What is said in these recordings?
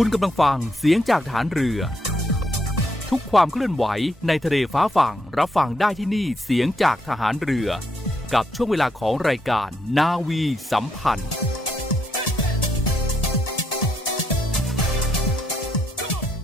คุณกำลังฟังเสียงจากฐานเรือ ทุกความเคลื่อนไหวในทะเลฟ้าฝั่งรับฟังได้ที่นี่เสียงจากทหารเรือ กับช่วงเวลาของรายการนาวีสัมพันธ์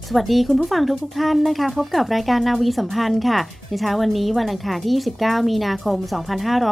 สวัสดีคุณผู้ฟังทุกทท่านนะคะ พบกับรายการนาวีสัมพันธ์ค่ะ ในเช้าวันนี้วันอังคารที่19มีนาคม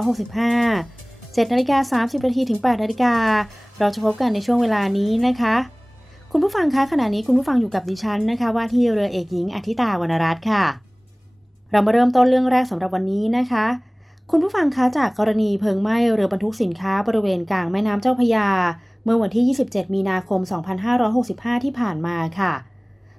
2565 7นาฬิกา30นาทีถึง8นาฬิกาเราจะพบกันในช่วงเวลานี้นะคะ คุณผู้ฟังคะขณะนี้คุณผู้ฟังอยู่กับดิฉันนะคะ ว่าที่เรือเอกหญิงอธิตาวรรณรัตน์ค่ะ เรามาเริ่มต้นเรื่องแรกสำหรับวันนี้นะคะ คุณผู้ฟังคะจากกรณีเพลิงไหม้เรือบรรทุกสินค้าบริเวณกลางแม่น้ำเจ้าพยา เมื่อวันที่ 27 มีนาคม 2565 ที่ผ่านมาค่ะ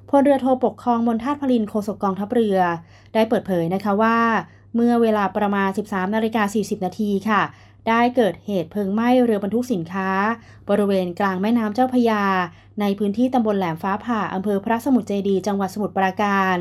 พลเรือโทปกครองมนทาตพลินโฆษกกองทัพเรือ ได้เปิดเผยนะคะว่า เมื่อเวลาประมาณ 13นาฬิกา40 นาทีค่ะ ได้เกิดเหตุเพลิงไหม้เรือบรรทุกสินค้า บริเวณกลางแม่น้ำเจ้าพยา ในพื้นที่ตำบลแหลมฟ้าผ่าอำเภอพระสมุทรเจดีจังหวัดสมุทรปราการ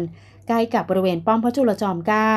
ใกล้กับบริเวณป้อมพระจุลจอมเกล้า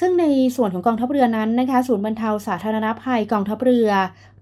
ซึ่งในส่วนของกองทัพเรือนั้นนะคะ ศูนย์บรรเทาสาธารณภัยกองทัพเรือ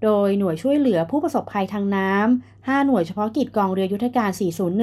โดยหน่วยช่วยเหลือผู้ประสบภัยทางน้ำ 5 หน่วยเฉพาะกิจกองเรือยุทธการ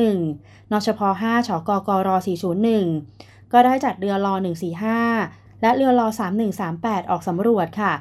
401 นชพ 5 ชกกร 401 ก็ได้จัดเรือรอ145 และเรือรอ3138 ออกสำรวจค่ะ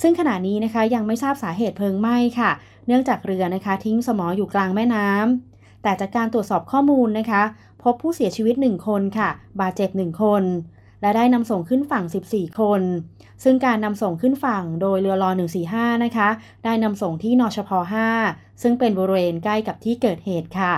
ซึ่งขณะนี้นะคะยังไม่ทราบสาเหตุเพลิงไหม้ค่ะ เนื่องจากเรือนะคะทิ้งสมออยู่กลางแม่น้ำแต่จากการตรวจสอบข้อมูลนะคะ พบผู้เสียชีวิต 1 คนค่ะ บาดเจ็บ 1 คน และได้นำส่งขึ้นฝั่ง 14 คน ซึ่งการนำส่งขึ้นฝั่งโดยเรือรอ145 นะคะ ได้นำส่งที่นชพ 5 ซึ่งเป็นบริเวณใกล้กับที่เกิดเหตุค่ะ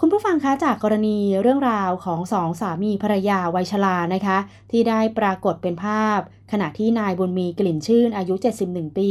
คุณผู้ฟังคะจากกรณีเรื่องราวของสองสามีภรรยาวัยชรานะคะ ที่ได้ปรากฏเป็นภาพ ขณะที่นายบุญมีกลิ่นชื่นอายุ 71 ปี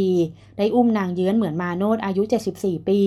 ได้อุ้มนางเยื้อนเหมือนมาโนดอายุ 74 ปี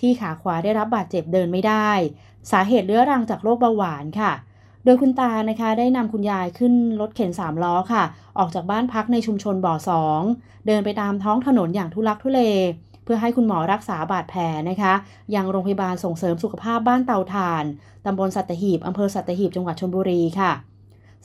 ที่ขาขวาได้รับบาดเจ็บเดินไม่ได้ สาเหตุเรื้อรังจากโรคเบาหวานค่ะ โดยคุณตานะคะได้นำคุณยายขึ้นรถเข็นสามล้อค่ะ ออกจากบ้านพักในชุมชนบ่อสองเดินไปตามท้องถนนอย่างทุลักทุเล เพื่อให้คุณหมอรักษาบาดแผลนะคะยังโรงพยาบาลส่งเสริมสุขภาพบ้านเตาถ่านตำบลสัตหีบอำเภอสัตหีบจังหวัดชลบุรีค่ะ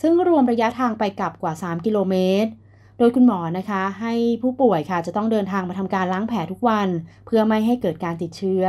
ซึ่งรวมระยะทางไปกลับกว่า 3 กิโลเมตร โดยคุณหมอนะคะ ให้ผู้ป่วยค่ะจะต้องเดินทางมาทำการล้างแผลทุกวัน เพื่อไม่ให้เกิดการติดเชื้อ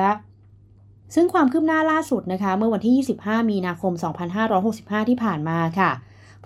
ซึ่งความคืบหน้าล่าสุดนะคะ เมื่อวันที่ 25 มีนาคม 2565 ที่ผ่านมาค่ะ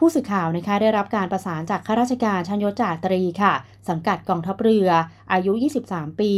ผู้สื่อข่าวนะคะได้รับการประสานจากข้าราชการชั้นยศจ่าตรีค่ะ สังกัดกองทัพเรือ อายุ 23 ปี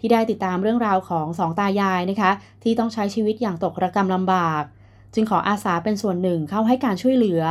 ที่ได้ติดตามเรื่องราวของสองตายายนะคะ ที่ต้องใช้ชีวิตอย่างตกระกรรมลำบาก จึงขออาสาเป็นส่วนหนึ่งเข้าให้การช่วยเหลือ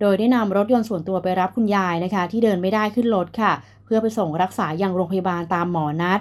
โดยได้นำรถยนต์ส่วนตัวไปรับคุณยายนะคะ ที่เดินไม่ได้ขึ้นรถค่ะ เพื่อไปส่งรักษาอยังโรงพยาบาลตามหมอนัด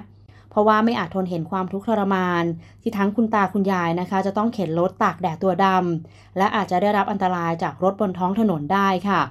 เพราะว่าไม่อาจทนเห็นความทุกข์ทรมาน ที่ทั้งคุณตาคุณยายนะคะ จะต้องเข็นรถตากแดดตัวดำและอาจจะได้รับอันตรายจากรถบนท้องถนนได้ค่ะ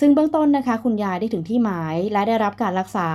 ซึ่งเบื้องต้นนะคะ คุณยายได้ถึงที่หมาย และได้รับการรักษา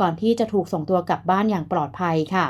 ก่อนที่จะถูกส่งตัวกลับบ้านอย่างปลอดภัยค่ะ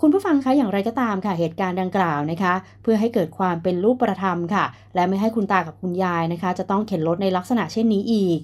คุณผู้ฟังคะอย่างไรก็ตามค่ะเหตุการณ์ดังกล่าวนะคะ เพื่อให้เกิดความเป็นรูปประธรรมค่ะ และไม่ให้คุณตากับคุณยายนะคะ จะต้องเข็นรถในลักษณะเช่นนี้อีก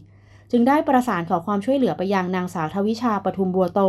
จึงได้ประสานขอความช่วยเหลือไปยังนางสาวทวิชาปทุมบัวโต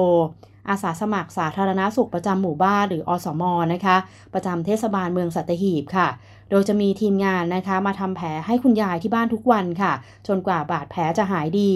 อาสาสมัครสาธารณาสุขประจำหมู่บ้านหรืออสมนะคะ ประจำเทศบาลเมืองสัตหีบค่ะ โดยจะมีทีมงานนะคะมาทำแผลให้คุณยายที่บ้านทุกวันค่ะ จนกว่าบาดแผลจะหายดี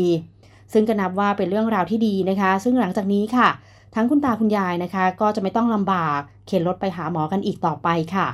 ซึ่งก็นับว่าเป็นเรื่องราวที่ดีนะคะ ซึ่งหลังจากนี้ค่ะ ทั้งคุณตาคุณยายนะคะ ก็จะไม่ต้องลำบาก เข็นรถไปหาหมอกันอีกต่อไปค่ะ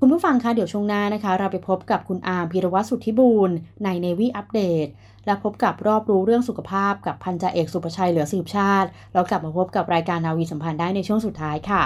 คุณผู้ฟังคะเดี๋ยวช่วงหน้านะคะ เราไปพบกับคุณอาร์มพีรวัตรสุทธิบูรณ์ในเนวีอัปเดตและพบกับรอบรู้เรื่องสุขภาพกับพันจ่าเอกสุประชัยเหลือสืบชาติ แล้วกลับมาพบกับรายการนาวีสัมพันธ์ได้ในช่วงสุดท้ายค่ะ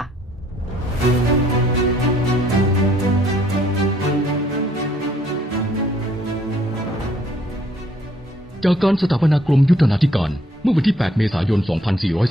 จากการสถาปนากรมยุทธนาธิการ เมื่อวันที่ 8 เมษายน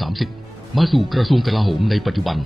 2430 มาสู่กระทรวงกลาโหมในปัจจุบัน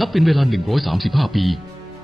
นับเป็นเวลา 135 ปี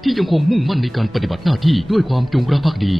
ที่ยังคงมุ่งมั่นในการปฏิบัติหน้าที่ด้วยความจงรักภักดี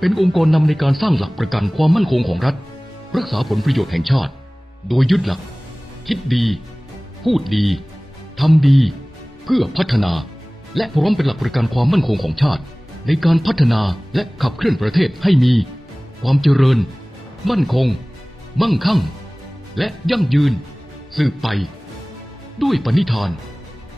เป็นองค์กรนำในการสร้างหลักประกันความมั่นคงของรัฐ รักษาผลประโยชน์แห่งชาติ โดยยึดหลัก คิดดี พูดดีทำดี เพื่อพัฒนา และพร้อมเป็นหลักประกันความมั่นคงของชาติ ในการพัฒนาและขับเคลื่อนประเทศให้มี ความเจริญ มั่นคง มั่งคั่ง และยั่งยืน สืบไป ด้วยปณิธาน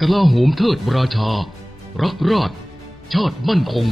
กลาโหมเทิดราชา รักราช ชาติมั่นคง เ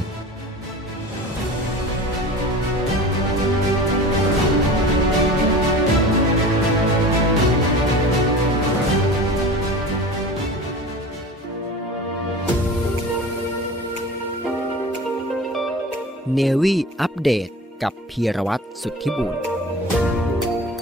นวี่อัปเดตกับพีรวัตรสุทธิบุญ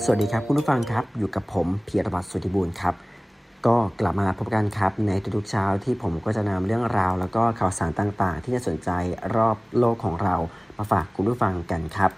สวัสดีครับคุณผู้ฟังครับ อยู่กับผมพีรวัตรสุทธิบุญครับ ก็กลับมาพบกันครับในทุกๆเช้าที่ผมก็จะนำเรื่องราว แล้วก็ข่าวสารต่างๆ ที่น่าสนใจรอบโลกของเรามาฝากคุณผู้ฟังกันครับ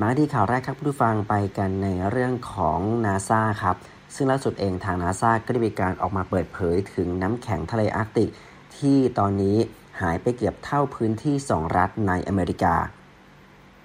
มาที่ข่าวแรกครับคุณผู้ฟังไปกันในเรื่องของนาซาครับ ซึ่งล่าสุดเองทางนาซาก็ได้มีการออกมาเปิดเผยถึงน้ำแข็งทะเลอาร์กติก ที่ตอนนี้หายไปเกือบเท่าพื้นที่ 2 รัฐในอเมริกา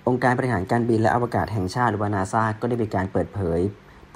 องค์การบริหารการบินและอวกาศแห่งชาติหรือว่านาซาก็ได้มีการเปิดเผย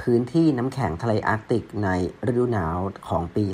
พื้นที่น้ำแข็งทะเลอาร์กติกในฤดูหนาวของปี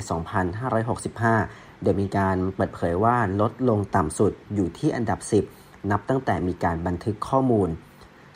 2565 โดยมีการเปิดเผยว่าลดลงต่ำสุดอยู่ที่อันดับ 10 นับตั้งแต่มีการบันทึกข้อมูล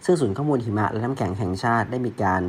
ซึ่งศูนย์ข้อมูลหิมะและน้ำแข็งแห่งชาติได้มีการ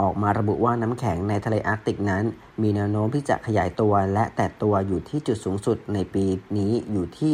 ออกมาระบุว่าน้ำแข็งในทะเลอาร์กติกนั้น มีแนวโน้มที่จะขยายตัวและแตกตัวอยู่ที่จุดสูงสุดในปีนี้อยู่ที่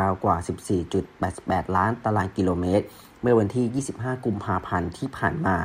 ราวๆกว่า 14.88 ล้านตารางกิโลเมตร เมื่อวันที่ 25 กุมภาพันธ์ที่ผ่านมา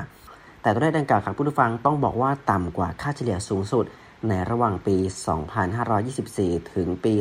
แต่ตัวเลขดังกล่าวครับผู้ฟังต้องบอกว่าต่ำกว่าค่าเฉลี่ยสูงสุด ในระหว่างปี 2524 ถึงปี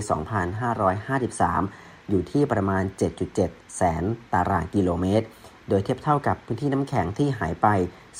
2553 อยู่ที่ประมาณ 7.7 แสนตารางกิโลเมตร โดยเทียบเท่ากับพื้นที่น้ำแข็งที่หายไป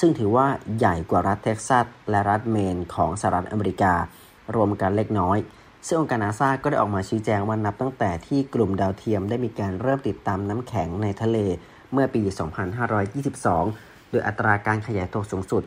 ซึ่งถือว่าใหญ่กว่ารัฐเท็กซัส และรัฐเมนของสหรัฐอเมริกา รวมกันเล็กน้อยซึ่งองค์การนาซาก็ได้ออกมาชี้แจงว่านับตั้งแต่ที่กลุ่มดาวเทียมได้มีการเริ่มติดตามน้ำแข็งในทะเลเมื่อปี 2522 โดยอัตราการขยายตัวสูงสุด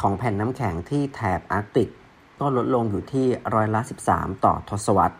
ของแผ่นน้ำแข็งที่แถบอาร์กติก ก็ลดลงอยู่ที่ร้อยละ 13 ต่อทศวรรษ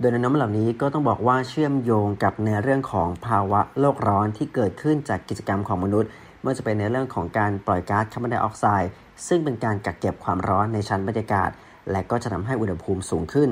โดยแนวโน้มเหล่านี้ก็ต้องบอกว่าเชื่อมโยงกับในเรื่องของภาวะโลกร้อนที่เกิดขึ้นจากกิจกรรมของมนุษย์ไม่ว่าจะเป็นในเรื่องของการปล่อยก๊าซคาร์บอนไดออกไซด์ซึ่งเป็นการกักเก็บความร้อนในชั้นบรรยากาศ และก็จะทำให้อุณหภูมิสูงขึ้น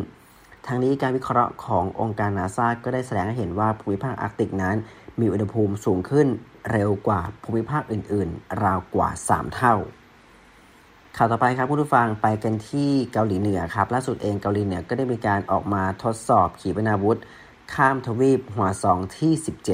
ทั้งนี้การวิเคราะห์ขององค์การนาซาก็ได้แสดงให้เห็นว่าภูมิภาคอาร์กติกนั้น มีอุณหภูมิสูงขึ้นเร็วกว่าภูมิภาคอื่น ๆ ราวกว่า 3 เท่า ข่าวต่อไปครับผู้ฟังไปกันที่เกาหลีเหนือครับ ล่าสุดเองเกาหลีเหนือก็ได้มีการออกมาทดสอบขีปนาวุธ ข้ามทวีปหัวสองที่ 17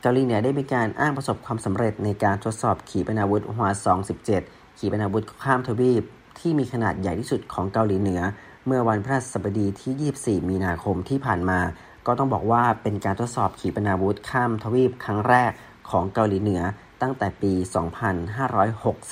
เกาหลีเหนือได้มีการอ้างประสบความสำเร็จในการทดสอบขีปนาวุธหัวสอง17ขีปนาวุธข้ามทวีปที่มีขนาดใหญ่ที่สุดของเกาหลีเหนือ เมื่อวันพฤหัสบดีที่ 24 มีนาคมที่ผ่านมา ก็ต้องบอกว่าเป็นการทดสอบขีปนาวุธข้ามทวีปครั้งแรกของเกาหลีเหนือตั้งแต่ปี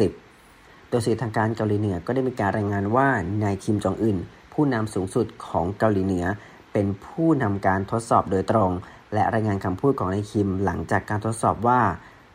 2560 โดยสื่อทางการเกาหลีเหนือก็ได้มีการรายงานว่านายคิมจองอึนผู้นำสูงสุดของเกาหลีเหนือ เป็นผู้นำการทดสอบโดยตรง และรายงานคำพูดของนายคิมหลังจากการทดสอบว่า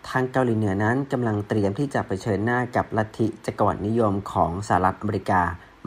ทางเกาหลีเหนือนั้นกำลังเตรียมที่จะเผชิญหน้ากับลัทธิจักรวรรดินิยมของสหรัฐอเมริกา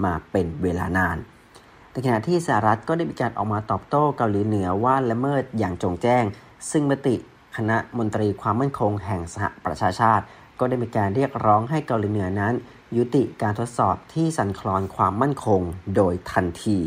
มาเป็นเวลานาน ในขณะที่สหรัฐก็ได้มีการออกมาตอบโต้เกาหลีเหนือว่าละเมิดอย่างจงแจ้ง ซึ่งมติคณะมนตรีความมั่นคงแห่งสหประชาชาติ ก็ได้มีการเรียกร้องให้เกาหลีเหนือนั้น ยุติการทดสอบที่สั่นคลอนความมั่นคงโดยทันที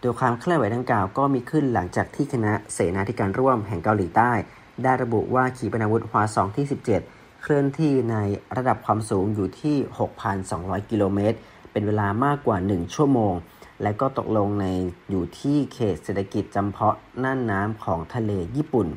โดยความเคลื่อนไหวดังกล่าวก็มีขึ้นหลังจากที่คณะเสนาธิการร่วมแห่งเกาหลีใต้ ได้ระบุว่าขีปนาวุธฮวาซองที่ 17 เคลื่อนที่ในระดับความสูงอยู่ที่ 6,200 กิโลเมตร เป็นเวลามากกว่า 1 ชั่วโมง และก็ตกลงในอยู่ที่เขตเศรษฐกิจจำเพาะน่านน้ำของทะเลญี่ปุ่น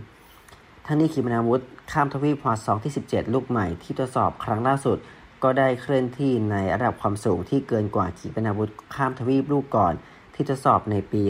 ทั้งนี้ขีปนาวุธข้ามทวีปฮวาซองที่ 17 ลูกใหม่ที่ทดสอบครั้งล่าสุด ก็ได้เคลื่อนที่ในระดับความสูงที่เกินกว่าขีปนาวุธข้ามทวีปลูกก่อน ที่ทดสอบในปี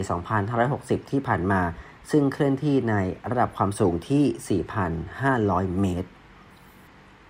2560 ที่ผ่านมา ซึ่งเคลื่อนที่ในระดับความสูงที่ 4,500 เมตร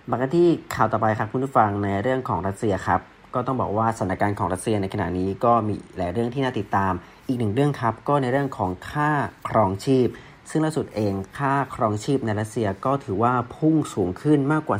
มากันที่ข่าวต่อไปครับคุณผู้ฟังในเรื่องของรัสเซียครับ ก็ต้องบอกว่าสถานการณ์ของรัสเซียในขณะนี้ก็มีหลายเรื่องที่น่าติดตาม อีกหนึ่งเรื่องครับ ก็ในเรื่องของค่าครองชีพ ซึ่งล่าสุดเองค่าครองชีพในรัสเซียก็ถือว่าพุ่งสูงขึ้นมากกว่า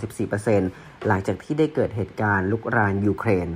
14%หลังจากที่ได้เกิดเหตุการณ์ลุกรานยูเครน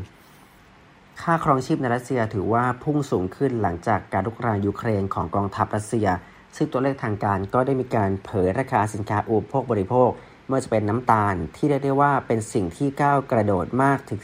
ค่าครองชีพในรัสเซียถือว่าพุ่งสูงขึ้นหลังจากการลุกรานยูเครนของกองทัพรัสเซีย ซึ่งตัวเลขทางการก็ได้มีการเผยราคาสินค้าอุปโภคบริโภค เมื่อจะเป็นน้ำตาลที่เรียกได้ว่าเป็นสิ่งที่ก้าวกระโดดมากถึง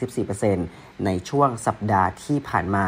14%ในช่วงสัปดาห์ที่ผ่านมา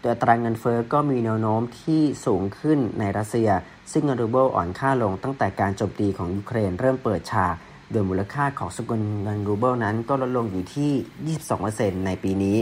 โดยอัตรางเงินเฟอ้อก็มีแนวโน้มที่สูงขึ้นในรัสเซีย ซึ่งเงินรูเบิลอ่อนค่าลงตั้งแต่การโจมตีของยูเครนเริ่มเปิดฉาก โดยมูลค่าของสกุลเงินรูเบิลนั้นก็ลดลงอยู่ที่ 22%ในปีนี้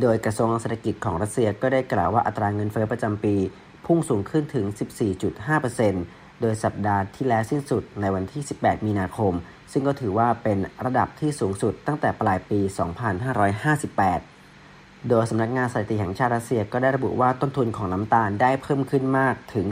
โดยกระทรวงเศรษฐกิจของรัสเซียก็ได้กล่าวว่าอัตราเงินเฟ้อประจำปี พุ่งสูงขึ้นถึง 14.5% โดยสัปดาห์ที่แล้วสิ้นสุดในวันที่ 18 มีนาคม ซึ่งก็ถือว่าเป็นระดับที่สูงสุดตั้งแต่ปลายปี 2558 โดยสำนักงานสถิติแห่งชาติรัสเซียก็ได้ระบุว่าต้นทุนของน้ำตาลได้เพิ่มขึ้นมากถึง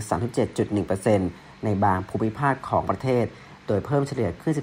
37.1%ในบางภูมิภาคของประเทศ โดยเพิ่มเฉลี่ยขึ้น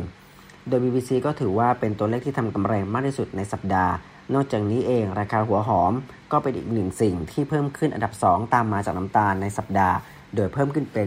14%โดย BBC ก็ถือว่าเป็นตัวเลขที่ทำกำไรมากที่สุดในสัปดาห์ นอกจากนี้เองราคาหัวหอม ก็เป็นอีกหนึ่งสิ่งที่เพิ่มขึ้นอันดับ 2 ตามมาจากน้ำตาลในสัปดาห์ โดยเพิ่มขึ้นเป็น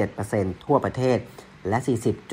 13.7%ทั่วประเทศ และ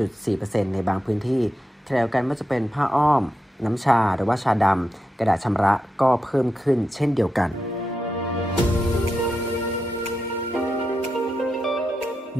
40.4%ในบางพื้นที่ขณะเดียวกันไม่จะเป็นผ้าอ้อม น้ำชาหรือว่าชาดำกระดาษชำระก็เพิ่มขึ้นเช่นเดียวกัน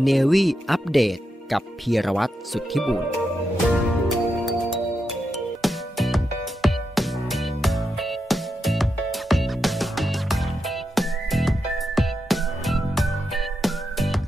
เนวี่อัปเดตกับพีรวัตรสุทธิบุญ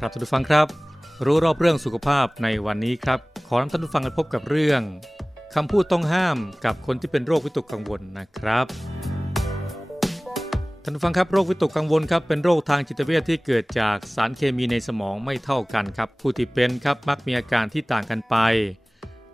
ครับท่านผู้ฟังครับ รู้รอบเรื่องสุขภาพในวันนี้ครับ ขอนำท่านผู้ฟังไปพบกับเรื่องคำพูดต้องห้ามกับคนที่เป็นโรควิตกกังวลนะครับท่านผู้ฟังครับโรควิตกกังวลครับเป็นโรคทางจิตเวชที่เกิดจากสารเคมีในสมองไม่เท่ากันครับ ผู้ที่เป็นครับมักมีอาการที่ต่างกันไป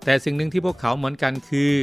แต่สิ่งหนึ่งที่พวกเขาเหมือนกันคือ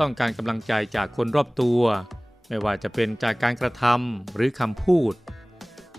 ต้องการกำลังใจจากคนรอบตัว ไม่ว่าจะเป็นจากการกระทำหรือคำพูด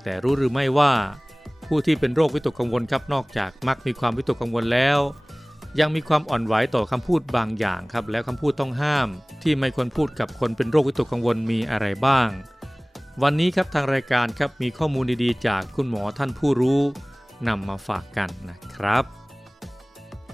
แต่รู้หรือไม่ว่า ผู้ที่เป็นโรควิตกกังวลครับนอกจากมักมีความวิตกกังวลแล้ว ยังมีความอ่อนไหวต่อคำพูดบางอย่างครับ แล้วคำพูดต้องห้าม ที่ไม่ควรพูดกับคนเป็นโรควิตกกังวลมีอะไรบ้าง วันนี้ครับทางรายการครับมีข้อมูลดีๆ จากคุณหมอท่านผู้รู้นำมาฝากกันนะครับ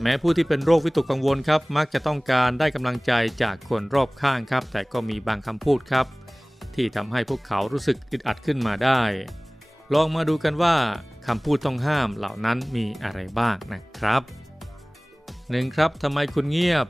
แม้ผู้ที่เป็นโรควิตกกังวลครับ มักจะต้องการได้กำลังใจจากคนรอบข้างครับ แต่ก็มีบางคำพูดครับ ที่ทำให้พวกเขารู้สึกอึดอัดขึ้นมาได้ ลองมาดูกันว่า คำพูดต้องห้ามเหล่านั้นมีอะไรบ้างนะครับ 1. ครับทำไมคุณเงียบ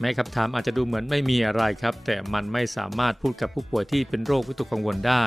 แม้คำถามอาจจะดูเหมือนไม่มีอะไรครับ แต่มันไม่สามารถพูดกับผู้ป่วยที่เป็นโรควิตกกังวลได้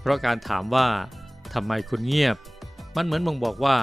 เพราะการถามว่าทำไมคุณเงียบ มันเหมือนบ่งบอกว่า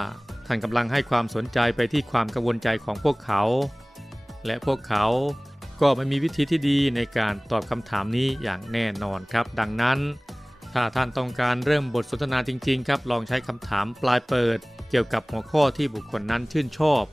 ท่านกำลังให้ความสนใจไปที่ความกังวลใจของพวกเขา และพวกเขาก็ไม่มีวิธีที่ดีในการตอบคำถามนี้อย่างแน่นอนครับ ดังนั้น ถ้าท่านต้องการเริ่มบทสนทนาจริง ๆ ครับ ลองใช้คำถามปลายเปิด เกี่ยวกับหัวข้อที่บุคคลนั้นชื่นชอบ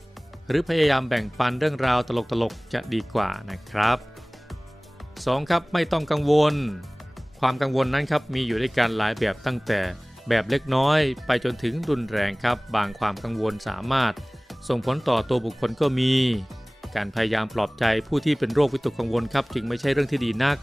หรือพยายามแบ่งปันเรื่องราวตลกๆ จะดีกว่านะครับ 2. ครับไม่ต้องกังวล ความกังวลนั้นครับมีอยู่ด้วยกันหลายแบบตั้งแต่แบบเล็กน้อย ไปจนถึงรุนแรงครับ บางความกังวลสามารถ ส่งผลต่อตัวบุคคลก็มี การพยายามปลอบใจผู้ที่เป็นโรควิตกกังวลครับ จึงไม่ใช่เรื่องที่ดีนัก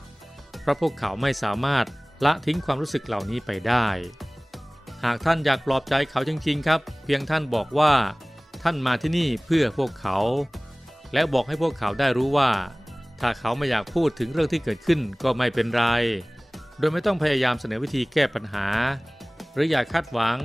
เพราะพวกเขาไม่สามารถ ละทิ้งความรู้สึกเหล่านี้ไปได้ หากท่านอยากปลอบใจเขาจริงๆครับ เพียงท่านบอกว่า ท่านมาที่นี่เพื่อพวกเขา และบอกให้พวกเขาได้รู้ว่า ถ้าเขาไม่อยากพูดถึงเรื่องที่เกิดขึ้นก็ไม่เป็นไร โดยไม่ต้องพยายามเสนอวิธีแก้ปัญหา หรืออยากคาดหวัง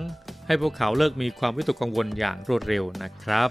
ให้พวกเขาเลิกมีความวิตกกังวลอย่างรวดเร็วนะครับ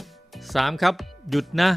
3. ครับ หยุดนะ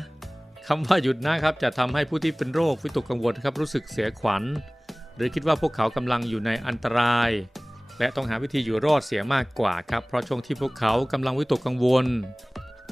คำว่าหยุดนะครับจะทำให้ผู้ที่เป็นโรควิตกกังวลครับรู้สึกเสียขวัญ หรือคิดว่าพวกเขากำลังอยู่ในอันตราย และต้องหาวิธีอยู่รอดเสียมากกว่าครับ เพราะช่วงที่พวกเขากำลังวิตกกังวล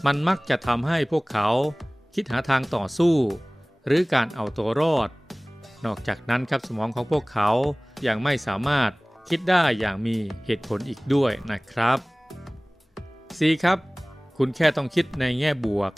มันมักจะทำให้พวกเขาคิดหาทางต่อสู้ หรือการเอาตัวรอด นอกจากนั้นครับสมองของพวกเขายังไม่สามารถคิดได้อย่างมีเหตุผลอีกด้วยนะครับ 4. ครับ คุณแค่ต้องคิดในแง่บวก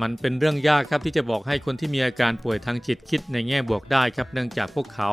มันเป็นเรื่องยากครับที่จะบอกให้คนที่มีอาการป่วยทางจิตคิดในแง่บวกได้ครับ เนื่องจากพวกเขา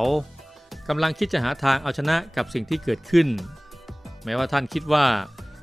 กำลังคิดจะหาทางเอาชนะกับสิ่งที่เกิดขึ้น แม้ว่าท่านคิดว่า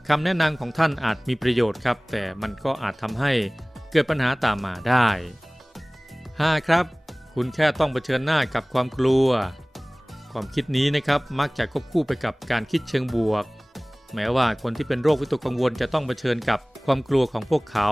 คำแนะนำของท่านอาจมีประโยชน์ครับ แต่มันก็อาจทำให้เกิดปัญหาตามมาได้ 5. ครับ คุณแค่ต้องเผชิญหน้ากับความกลัว ความคิดนี้นะครับมักจะควบคู่ไปกับการคิดเชิงบวก แม้ว่าคนที่เป็นโรควิตกกังวลจะต้องเผชิญกับความกลัวของพวกเขา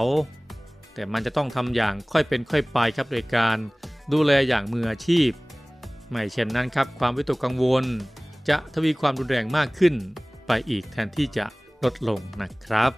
แต่มันจะต้องทำอย่างค่อยเป็นค่อยไปครับโดยการดูแลอย่างมืออาชีพ ไม่เช่นนั้นครับความวิตกกังวล จะทวีความรุนแรงมากขึ้น ไปอีกแทนที่จะลดลงนะครับ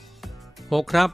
6. ครับ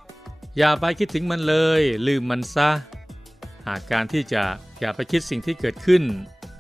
อย่าไปคิดถึงมันเลย ลืมมันซะ หากการที่จะอย่าไปคิดสิ่งที่เกิดขึ้น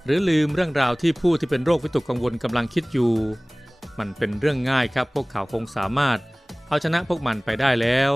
หรือลืมเรื่องราวที่ผู้ที่เป็นโรควิตกกังวลกำลังคิดอยู่ มันเป็นเรื่องง่ายครับพวกเขาคงสามารถเอาชนะพวกมันไปได้แล้ว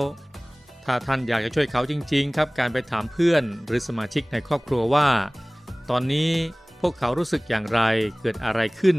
ถ้าท่านอยากจะช่วยเขาจริง ๆ ครับ การไปถามเพื่อนหรือสมาชิกในครอบครัวว่า ตอนนี้พวกเขารู้สึกอย่างไรเกิดอะไรขึ้น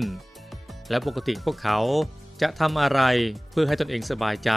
และปกติพวกเขาจะทำอะไรเพื่อให้ตนเองสบายใจ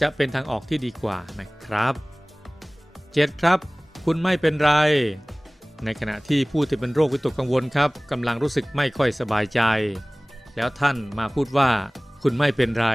จะเป็นทางออกที่ดีกว่านะครับ 7. ครับ คุณไม่เป็นไร ในขณะที่ผู้ที่เป็นโรควิตกกังวลครับกำลังรู้สึกไม่ค่อยสบายใจ แล้วท่านมาพูดว่า คุณไม่เป็นไร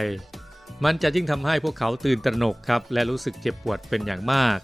มันจะยิ่งทำให้พวกเขาตื่นตระหนกครับและรู้สึกเจ็บปวดเป็นอย่างมาก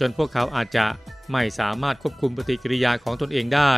จนพวกเขาอาจจะไม่สามารถควบคุมปฏิกิริยาของตนเองได้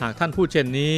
หากท่านพูดเช่นนี้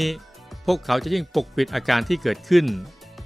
พวกเขาจะยิ่งปกปิดอาการที่เกิดขึ้น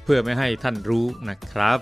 เพื่อไม่ให้ท่านรู้นะครับ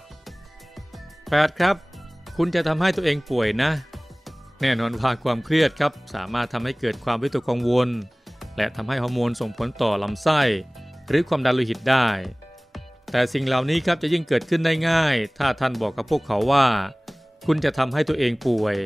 8. ครับ คุณจะทำให้ตัวเองป่วยนะ แน่นอนว่าความเครียดครับ สามารถทำให้เกิดความวิตกกังวล และทำให้ฮอร์โมนส่งผลต่อลำไส้ หรือความดันโลหิตได้ แต่สิ่งเหล่านี้ครับจะยิ่งเกิดขึ้นได้ง่าย ถ้าท่านบอกกับพวกเขาว่า คุณจะทำให้ตัวเองป่วย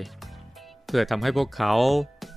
เพื่อทำให้พวกเขา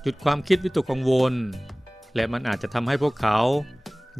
หยุดความคิดวิตกกังวล และมันอาจจะทำให้พวกเขา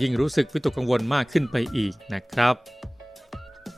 ยิ่งรู้สึกวิตกกังวลมากขึ้นไปอีกนะครับ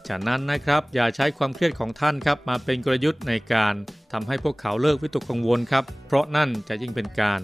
ฉะนั้นนะครับอย่าใช้ความเครียดของท่านครับมาเป็นกลยุทธ์ในการทำให้พวกเขาเลิกวิตกกังวลครับ เพราะนั่นจะยิ่งเป็นการ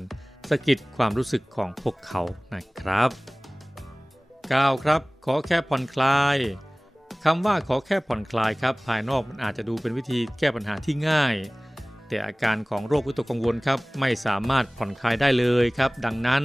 สะกิดความรู้สึกของพวกเขานะครับ 9. ครับ ขอแค่ผ่อนคลายคำว่าขอแค่ผ่อนคลายครับ ภายนอกมันอาจจะดูเป็นวิธีแก้ปัญหาที่ง่าย แต่อาการของโรควิตกกังวลครับไม่สามารถผ่อนคลายได้เลยครับ ดังนั้น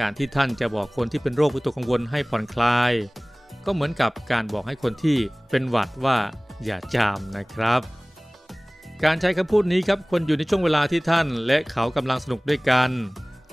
การที่ท่านจะบอกคนที่เป็นโรควิตกกังวลให้ผ่อนคลาย ก็เหมือนกับการบอกให้คนที่เป็นหวัดว่าอย่าจามนะครับ การใช้คำพูดนี้ครับควรอยู่ในช่วงเวลาที่ท่าน และเขากำลังสนุกด้วยกัน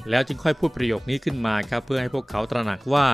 แล้วจึงค่อยพูดประโยคนี้ขึ้นมาครับ เพื่อให้พวกเขาตระหนักว่า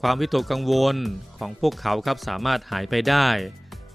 ความวิตกกังวลของพวกเขาครับสามารถหายไปได้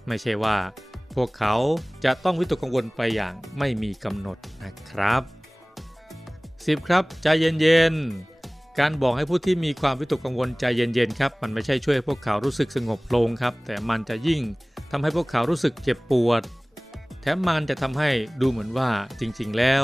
ไม่ใช่ว่า พวกเขาจะต้องวิตกกังวลไปอย่างไม่มีกำหนดนะครับ 10. ครับใจเย็นๆการบอกให้ผู้ที่มีความวิตกกังวลใจเย็นๆครับ มันไม่ใช่ช่วยพวกเขารู้สึกสงบลงครับ แต่มันจะยิ่งทำให้พวกเขารู้สึกเจ็บปวด แถมมันจะทำให้ดูเหมือนว่าจริงๆแล้ว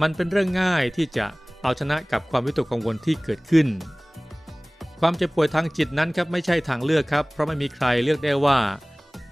มันเป็นเรื่องง่ายที่จะเอาชนะกับความวิตกกังวลที่เกิดขึ้น ความเจ็บป่วยทางจิตนั้นครับไม่ใช่ทางเลือกครับ เพราะไม่มีใครเลือกได้ว่า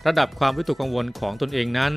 ระดับความวิตกกังวลของตนเองนั้น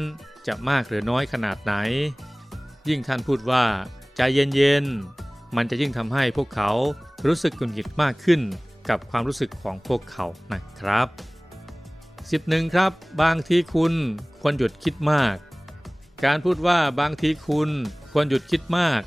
จะมากหรือน้อยขนาดไหน ยิ่งท่านพูดว่าใจเย็นๆมันจะยิ่งทำให้พวกเขารู้สึกกุนหิดมากขึ้นกับความรู้สึกของพวกเขานะครับ11ครับ บางทีคุณควรหยุดคิดมาก การพูดว่าบางทีคุณควรหยุดคิดมาก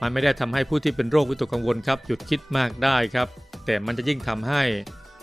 มันไม่ได้ทำให้ผู้ที่เป็นโรควิตกกังวลครับหยุดคิดมากได้ครับ แต่มันจะยิ่งทำให้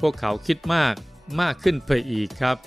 พวกเขาคิดมากมากขึ้นไปอีกครับ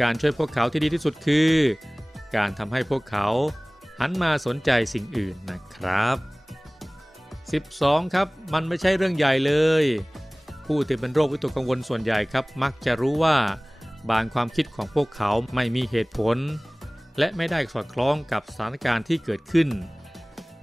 การช่วยพวกเขาที่ดีที่สุดคือ การทำให้พวกเขาหันมาสนใจสิ่งอื่นนะครับ 12 ครับ มันไม่ใช่เรื่องใหญ่เลย ผู้ที่เป็นโรควิตกกังวลส่วนใหญ่ครับ มักจะรู้ว่าบางความคิดของพวกเขาไม่มีเหตุผล และไม่ได้สอดคล้องกับสถานการณ์ที่เกิดขึ้น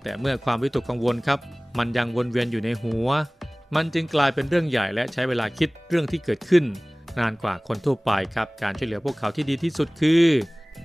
แต่เมื่อความวิตกกังวลครับ มันยังวนเวียนอยู่ในหัว มันจึงกลายเป็นเรื่องใหญ่และใช้เวลาคิดเรื่องที่เกิดขึ้น นานกว่าคนทั่วไปครับ การช่วยเหลือพวกเขาที่ดีที่สุดคือ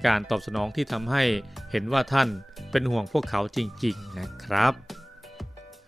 การตอบสนองที่ทำให้เห็นว่าท่านเป็นห่วงพวกเขาจริงๆนะครับ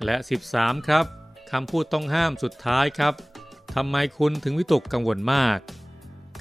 และ 13 ครับคำพูดต้องห้ามสุดท้ายครับทำไมคุณถึงวิตกกังวลมาก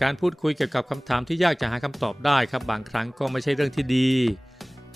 การพูดคุยเกี่ยวกับคำถามที่ยากจะหาคำตอบได้ครับ บางครั้งก็ไม่ใช่เรื่องที่ดี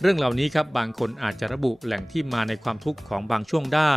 เรื่องเหล่านี้ครับบางคนอาจจะระบุแหล่งที่มาในความทุกข์ของบางช่วงได้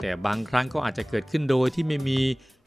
แต่บางครั้งก็อาจจะเกิดขึ้นโดยที่ไม่มี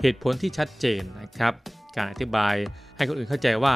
เหตุผลที่ชัดเจนนะครับ การอธิบายให้คนอื่นเข้าใจว่า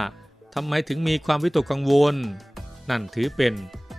ทำไมถึงมีความวิตกกังวล นั่นถือเป็น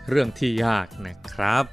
เรื่องที่ยากนะครับ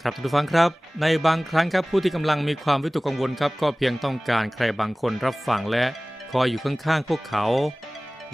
ครับทุกฟังครับ ในบางครั้งครับผู้ที่กำลังมีความวิตกกังวลครับ ก็เพียงต้องการใครบางคนรับฟังและคอยอยู่ข้างๆพวกเขา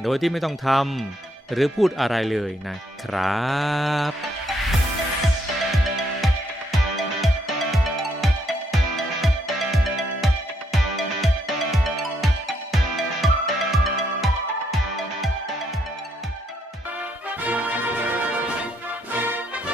โดยที่ไม่ต้องทำหรือพูดอะไรเลยนะครับ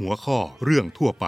หัวข้อเรื่องทั่วไป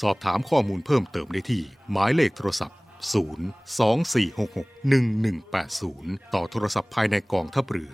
สอบถามข้อมูลเพิ่มเติมได้ที่ หมายเลขโทรศัพท์ 024661180 ต่อโทรศัพท์ภายในกองทัพเรือ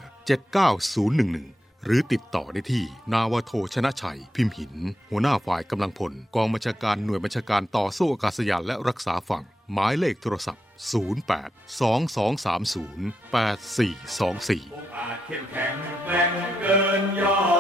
79011 หรือติดต่อได้ที่ นาวโทชนะชัย พิมพ์หิน หัวหน้าฝ่ายกำลังพล กองบัญชาการหน่วยบัญชาการต่อสู้อากาศยานและรักษาฝั่ง หมายเลขโทรศัพท์ 08 2230 8424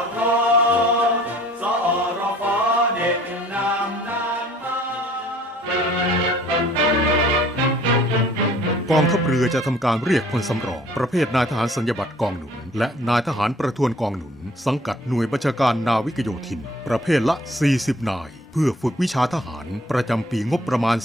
กองทัพเรือจะทำการเรียกพลสำรองประเภทนายทหารสัญญบัตรกองหนุน และนายทหารประทวนกองหนุน สังกัดหน่วยบัญชาการนาวิกโยธิน ประเภทละ 40 นาย เพื่อฝึกวิชาทหารประจำปีงบประมาณ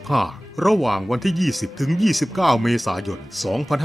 2565 ระหว่างวันที่ 20 ถึง 29 เมษายน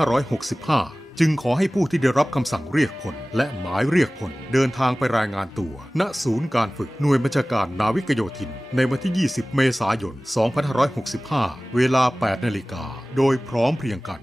2565 จึงขอให้ผู้ที่ได้รับคำสั่งเรียกพลและหมายเรียกพลเดินทางไปรายงานตัว ณศูนย์การฝึกหน่วยบัญชาการนาวิกโยธิน ในวันที่ 20 เมษายน 2565 เวลา 8 นาฬิกา โดยพร้อมเพรียงกัน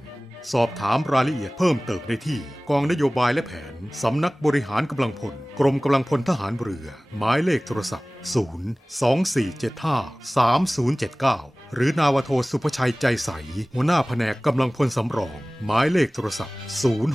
สอบถามรายละเอียดเพิ่มเติมได้ที่ กองนโยบายและแผน สำนักบริหารกำลังพล กรมกำลังพลทหารเรือ หมายเลขโทรศัพท์ 0 2475 3079 หรือนาวโทสุภชัยใจใส หัวหน้าแผนกกำลังพลสำรอง หมายเลขโทรศัพท์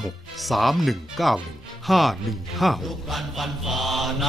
06 3191 5156ลุกรันฟันฝ่าใน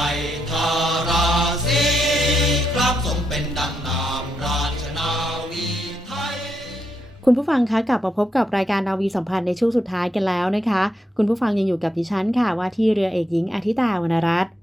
ทาราศีครับทรงเป็นดังนามราชนาวีไทยคุณผู้ฟังคะกลับมาพบกับรายการนาวีสัมพันธ์ในช่วงสุดท้ายกันแล้วนะคะ คุณผู้ฟังยังอยู่กับดิฉันค่ะว่าที่เรือเอกหญิงอาทิตาวรรณรัตน์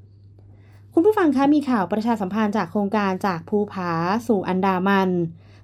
คุณผู้ฟังคะมีข่าวประชาสัมพันธ์จากโครงการจากภูผาสู่อันดามัน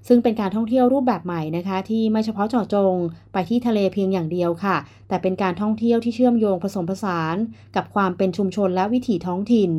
ซึ่งเป็นการท่องเที่ยวรูปแบบใหม่นะคะ ที่ไม่เฉพาะเจาะจง ไปที่ทะเลเพียงอย่างเดียวค่ะ แต่เป็นการท่องเที่ยวที่เชื่อมโยงผสมผสาน กับความเป็นชุมชนและวิถีท้องถิ่น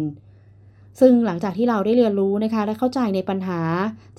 ซึ่งหลังจากที่เราได้เรียนรู้นะคะ และเข้าใจในปัญหา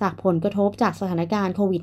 จากผลกระทบจากสถานการณ์โควิด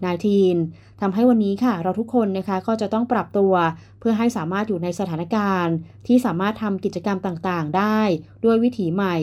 -19 ทำให้วันนี้ค่ะ เราทุกคนนะคะก็จะต้องปรับตัว เพื่อให้สามารถอยู่ในสถานการณ์ ที่สามารถทำกิจกรรมต่างๆ ได้ด้วยวิถีใหม่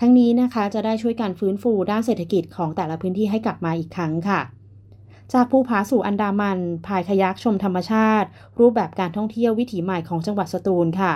ทั้งนี้นะคะจะได้ช่วยการฟื้นฟูด้านเศรษฐกิจของแต่ละพื้นที่ให้กลับมาอีกครั้งค่ะจากภูผาสู่อันดามันพายคายักชมธรรมชาติ รูปแบบการท่องเที่ยววิถีใหม่ของจังหวัดสตูลค่ะ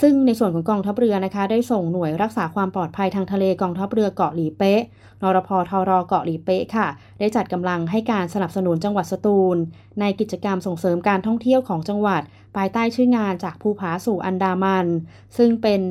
ซึ่งในส่วนของกองทัพเรือนะคะ ได้ส่งหน่วยรักษาความปลอดภัยทางทะเลกองทัพเรือเกาะหลีเป๊ะ นรพทรเกาะหลีเป๊ะค่ะ ได้จัดกำลังให้การสนับสนุนจังหวัดสตูล ในกิจกรรมส่งเสริมการท่องเที่ยวของจังหวัด ภายใต้ชื่องานจากภูผาสู่อันดามัน ซึ่งเป็น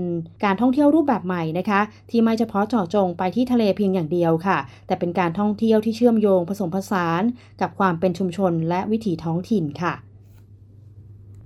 การท่องเที่ยวรูปแบบใหม่นะคะ ที่ไม่เฉพาะเจาะจงไปที่ทะเลเพียงอย่างเดียวค่ะ แต่เป็นการท่องเที่ยวที่เชื่อมโยงผสมผสาน กับความเป็นชุมชนและวิถีท้องถิ่นค่ะ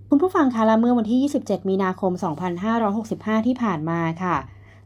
คุณผู้ฟังคะและเมื่อวันที่ 27 มีนาคม 2565 ที่ผ่านมาค่ะ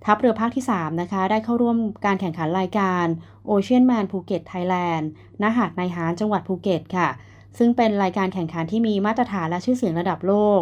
ทัพเรือภาคที่ 3 นะคะ ได้เข้าร่วมการแข่งขันรายการ Ocean Man ภูเก็ตไทยแลนด์ณหาดในหารจังหวัดภูเก็ตค่ะ ซึ่งเป็นรายการแข่งขันที่มีมาตรฐานและชื่อเสียงระดับโลก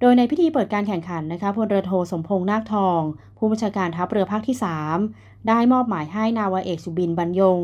โดยในพิธีเปิดการแข่งขันนะคะพลเรือโทสมพงษ์นาคทอง ผู้บัญชาการทัพเรือภาคที่ 3 ได้มอบหมายให้นาวาเอกสุบินบรรยง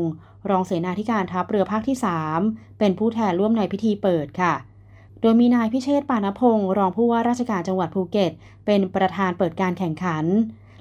รองเสนาธิการทัพเรือภาคที่ 3 เป็นผู้แทนร่วมในพิธีเปิดค่ะ โดยมีนายพิเชษปานพงศ์รองผู้ว่าราชการจังหวัดภูเก็ต เป็นประธานเปิดการแข่งขัน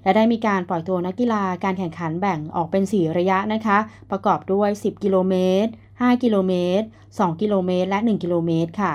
และได้มีการปล่อยตัวนักกีฬาการแข่งขันแบ่งออกเป็น 4 ระยะนะคะ ประกอบด้วย 10 กิโลเมตร 5 กิโลเมตร 2 กิโลเมตร และ 1 กิโลเมตรค่ะ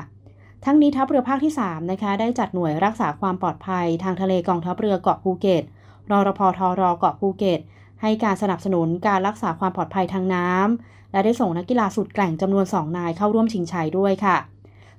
ทั้งนี้ทัพเรือภาคที่ 3 นะคะ ได้จัดหน่วยรักษาความปลอดภัยทางทะเลกองทัพเรือเกาะภูเก็ตรอรพทรเกาะภูเก็ต ให้การสนับสนุนการรักษาความปลอดภัยทางน้ำและได้ส่งนักกีฬาสุดแกร่งจำนวน 2 นายเข้าร่วมชิงชัยด้วยค่ะ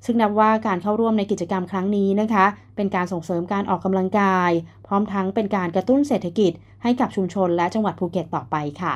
ซึ่งนับว่าการเข้าร่วมในกิจกรรมครั้งนี้นะคะ เป็นการส่งเสริมการออกกำลังกาย พร้อมทั้งเป็นการกระตุ้นเศรษฐกิจ ให้กับชุมชนและจังหวัดภูเก็ตต่อไปค่ะ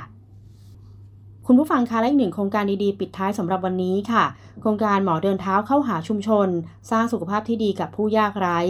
คุณผู้ฟังคะและอีกหนึ่งโครงการดีๆ ปิดท้ายสำหรับวันนี้ค่ะ โครงการหมอเดินเท้าเข้าหาชุมชน สร้างสุขภาพที่ดีกับผู้ยากไร้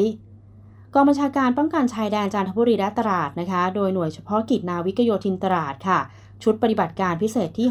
กองบัญชาการป้องกันชายแดนจันทบุรีและตราดนะคะ โดยหน่วยเฉพาะกิจนาวิกโยธินตราดค่ะ ชุดปฏิบัติการพิเศษที่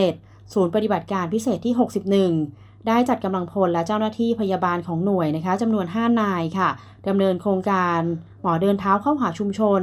617 ศูนย์ปฏิบัติการพิเศษที่ 61 ได้จัดกำลังพลและเจ้าหน้าที่พยาบาลของหน่วยนะคะจำนวน 5 นายค่ะดำเนินโครงการหมอเดินเท้าเข้าหาชุมชน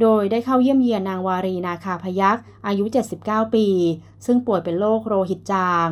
โดยได้เข้าเยี่ยมเยียนนางวารีนาคาพยักอายุ 79 ปี ซึ่งป่วยเป็นโรคโรหิตจาง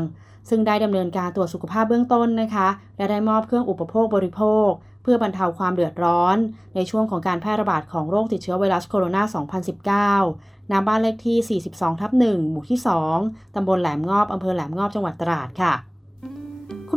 ซึ่งได้ดำเนินการตรวจสุขภาพเบื้องต้นนะคะ และได้มอบเครื่องอุปโภคบริโภค เพื่อบรรเทาความเดือดร้อน ในช่วงของการแพร่ระบาดของโรคติดเชื้อไวรัสโคโรนา 2019ณบ้านเลขที่ 42 ทับ 1 หมู่ที่ 2 ตำบลแหลมงอบ อำเภอแหลมงอบ จังหวัดตราดค่ะ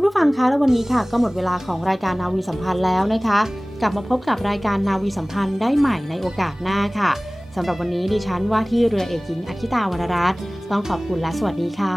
คุณผู้ฟังคะและวันนี้ค่ะ ก็หมดเวลาของรายการนาวีสัมพันธ์แล้วนะคะ กลับมาพบกับรายการนาวีสัมพันธ์ได้ใหม่ในโอกาสหน้าค่ะสำหรับวันนี้ดิฉันว่าที่เรือเอกหญิงอคิตาวรรณรัตน์ต้องขอบคุณและสวัสดีค่ะ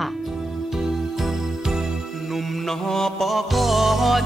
หนุ่มนอปอคอ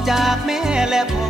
จากแม่และพ่อ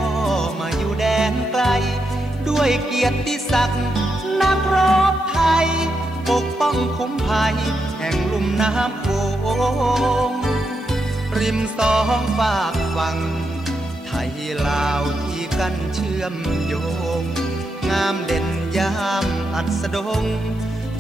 มาอยู่แดนไกล ด้วยเกียรติศักดิ์นักรบไทย ปกป้องคุ้มภัย แห่งลุ่มน้ำโขง ริมสองฝากฝั่งไทยลาวที่กันเชื่อมโยง งามเด่นยามอัสดง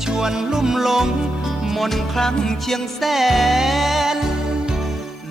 ชวนลุ่มหลง มนครั้งเชียงแสน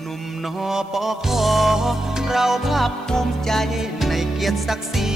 หนุ่มนอปอคอเราภาคภูมิใจในเกียรติศักดิ์ศรี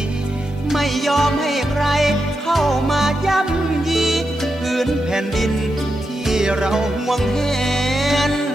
ไม่ยอมให้ใครเข้ามาย่ำยีพื้นแผ่นดินที่เราห่วงแหน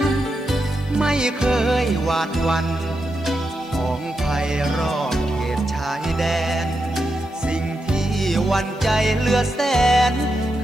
ไม่เคยหวาดวันของภัยรอบเขตชายแดน สิ่งที่วันใจเหลือแสน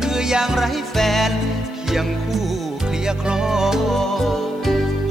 คืออย่างไรแฟน เคียงคู่เคลียร์คลอ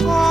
พ่อ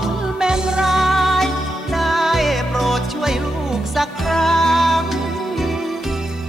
คุณแม่งร้าย ได้โปรดช่วยลูกสักครั้ง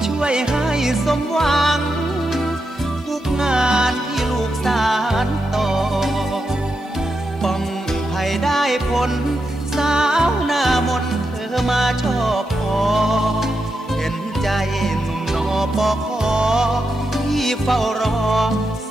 ช่วยให้สมหวัง ทุกงานที่ลูกสารต่อ ป้องภัยได้ผล สาวหน้ามนเธอมาชอบพอ เห็นใจหนุ่มนอปอคอที่เฝ้ารอ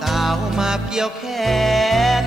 สาวมาเกี่ยวแขน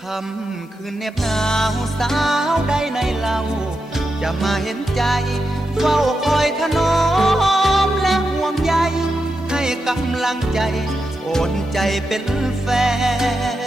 คำคืนเหน็บหนาวสาวได้ในเล่าจะมาเห็นใจ เฝ้าคอยถนอมและห่วงใยให้กำลังใจ โอนใจเป็นแฟ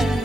น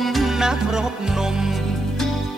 มนักรบหนุ่ม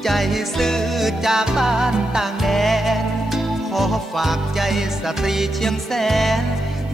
ใจซื่อจากบ้านต่างแดน ขอฝากใจสตรีเชียงแสน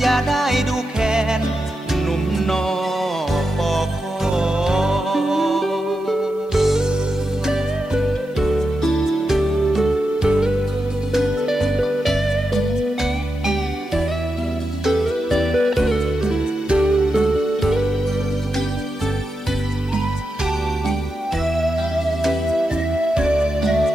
อย่าได้ดูแค้นหนุ่มนอน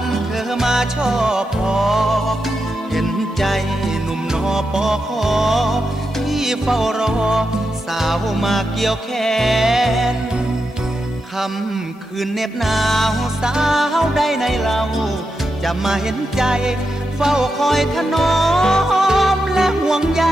นเธอมาชอบพอ เห็นใจหนุ่มนอปอคที่เฝ้ารอ สาวมาเกี่ยวแขนคำคืนเน็บหนาวสาวได้ในเราจะมาเห็นใจเฝ้าคอยถนอมและห่วงใย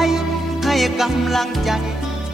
ให้กำลังใจ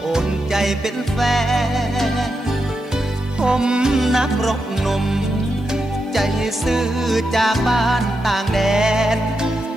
โอนใจเป็นแฟนผมนักรบนม ใจซื้อจากบ้านต่างแดน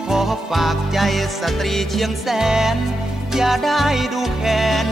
ขอฝากใจสตรีเชียงแสน อย่าได้ดูแคน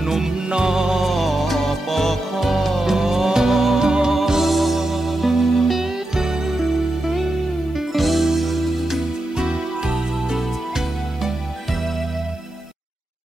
หนุ่มนอปอคอ